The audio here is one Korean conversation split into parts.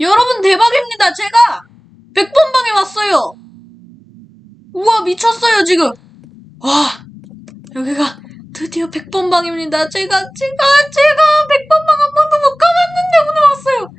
여러분 대박입니다. 제가 100번 방에 왔어요. 우와 미쳤어요 지금. 와 여기가 드디어 100번 방입니다. 제가 제가 제가 100번 방 한 번도 못 가봤는데 오늘 왔어요.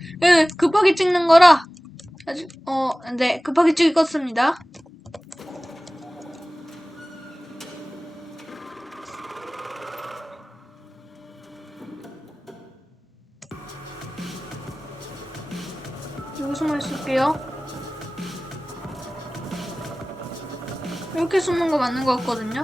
예 급하게 찍는 거라 아직 어 네 급하게 찍었습니다. 여기 숨어 있을게요. 이렇게 숨는 거 맞는 것 같거든요.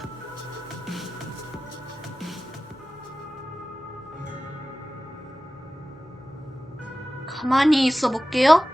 가만히 있어 볼게요.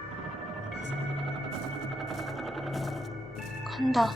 간다.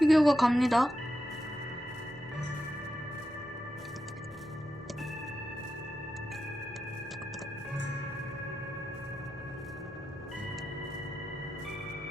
피규어가 갑니다.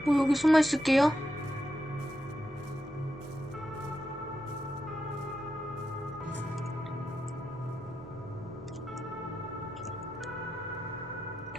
뭐 여기 숨어 있을게요.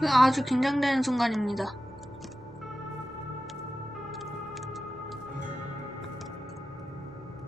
아주 긴장되는 순간입니다.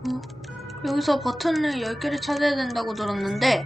어, 여기서 버튼을 10개를 찾아야 된다고 들었는데,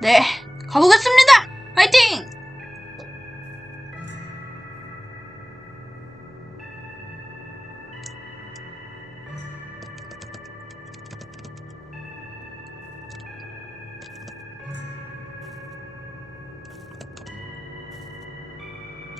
네, 가보겠습니다! 화이팅!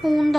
어, 온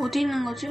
어디 있는 거지?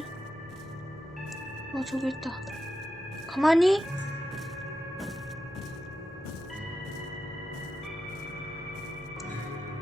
어, 저기 있다. 가만히?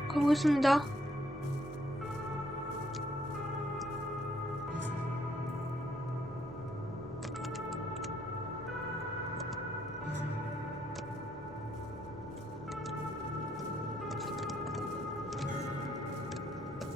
가보겠습니다.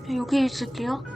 네, 여기 있을게요.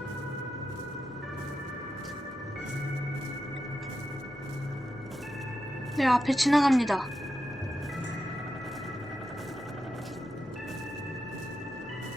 네, 앞에 지나갑니다.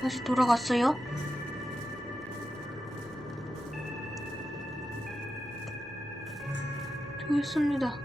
다시 돌아갔어요. 저기 있습니다.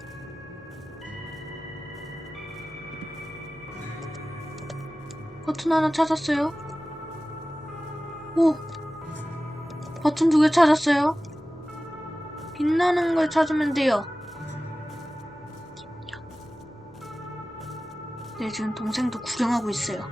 버튼 하나 찾았어요. 오! 버튼 두 개 찾았어요. 빛나는 걸 찾으면 돼요. 네, 지금 동생도 구경하고 있어요.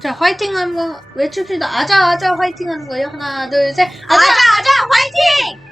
자, 화이팅 하는 거 외칩시다. 아자, 아자, 화이팅 하는 거예요. 하나, 둘, 셋. 아자! 아자 화이팅!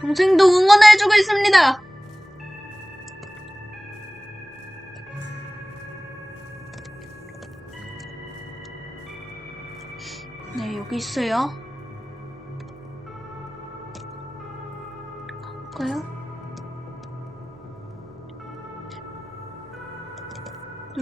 동생도 응원해주고 있습니다. 네, 여기 있어요.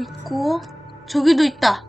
있고, 저기도 있다.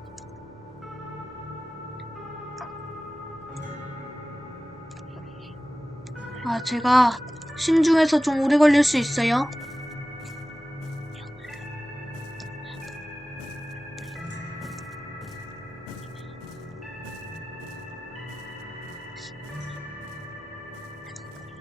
아, 제가 신중해서 좀 오래 걸릴 수 있어요.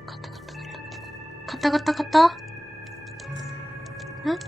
갔다, 갔다, 갔다. 갔다, 갔다, 갔다. 응?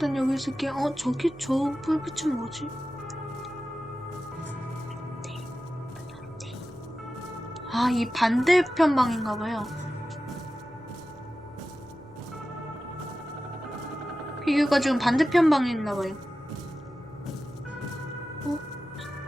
일단 여기 있을게. 어, 저기 저 불빛은 뭐지? 아, 이 반대편 방인가 봐요. 비교가 지금 반대편 방에 있나 봐요. 어?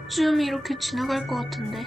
쯤 이렇게 지나갈 것 같은데.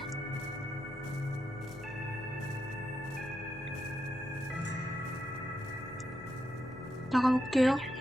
나가볼게요.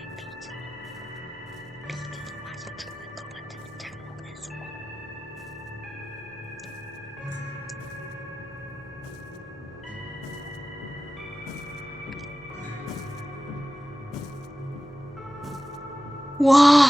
와.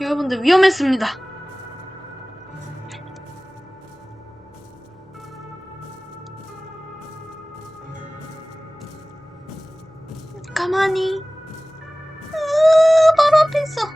여러분들 위험했습니다. 가만히. 아, 바로 앞에 있어.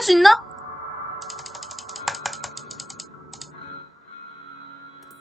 할 수 있나?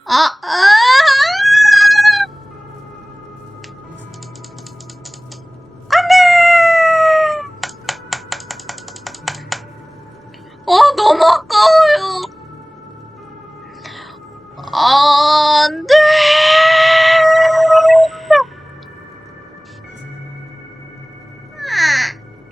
아, 아!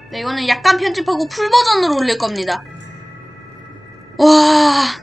네, 이거는 약간 편집하고 풀 버전으로 올릴 겁니다. 와.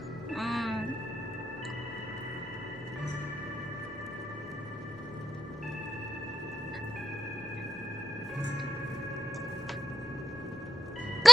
끝.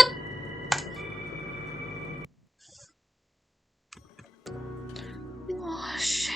와씨.